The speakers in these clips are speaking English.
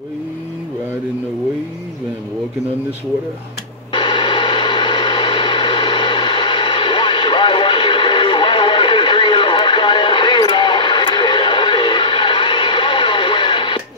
Wave, riding the wave and walking on this water.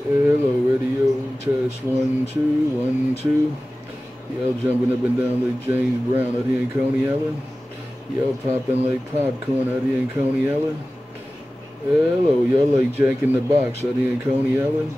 Hello, radio, test one, two, one, two. Y'all jumping up and down like James Brown out here in Coney Island. Y'all popping like popcorn out here in Coney Island. Hello, y'all like Jack in the Box out here in Coney Island.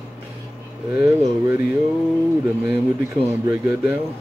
Hello, radio, the man with the corn. Break that down.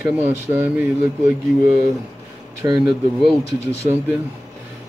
Come on, Stymie. It looked like you uh, turned up the voltage or something.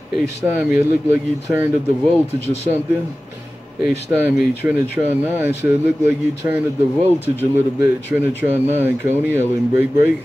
Hey, Stymie, it looked like you turned up the voltage or something. Hey, Stymie, Trinitron 9 said it looked like you turned up the voltage a little bit. Trinitron 9, Coney Ellen, break, break.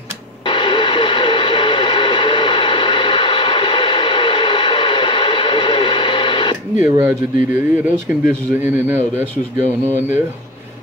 Yeah, Roger D. there. Yeah, those conditions are in and out. That's what's going on there.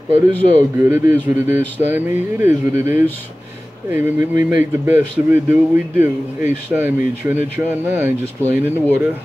But it's all good. It is what it is, Stymie. It is what it is. Hey, we, we make the best of it, do what we do. Hey, Stymie, Trinitron 9, just playing in the water.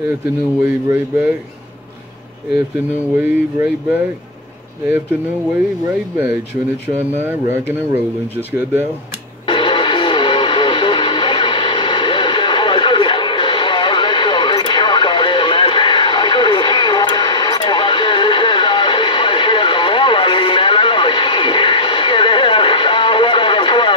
Afternoon wave right back. Afternoon wave right back. Afternoon wave right back. Trinitron 9, rocking and rolling. Just got down.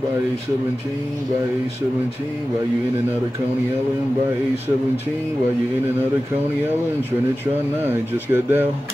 By A17, by A17, while you in and out of Coney Ellen, by A17, while you in and out of Coney Ellen, Trinitron 9, just got down.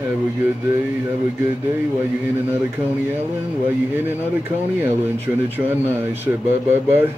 Have a good day, have a good day while you in and out of Coney Island, while you in and out of Coney Island, Trinitron 9, said bye bye bye.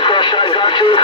Crush, A17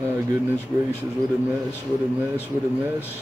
Ah, goodness gracious, what a mess, what a mess, what a mess.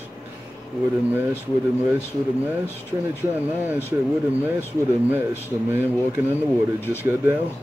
What a mess, what a mess, what a mess. Trinitron 9 said, what a mess, what a mess. The man walking on the water just got down.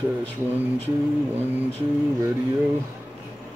Test one, two, one, two, radio.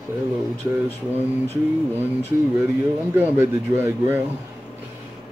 Hello, test one, two, one, two, radio. I'm going back to dry ground.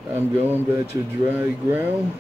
I'm going back to dry ground.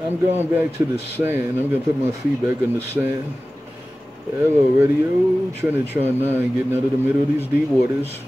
I'm going back to the sand. I'm going to put my feet back on the sand. Hello, radio. Trinitron 9 getting out of the middle of these deep waters.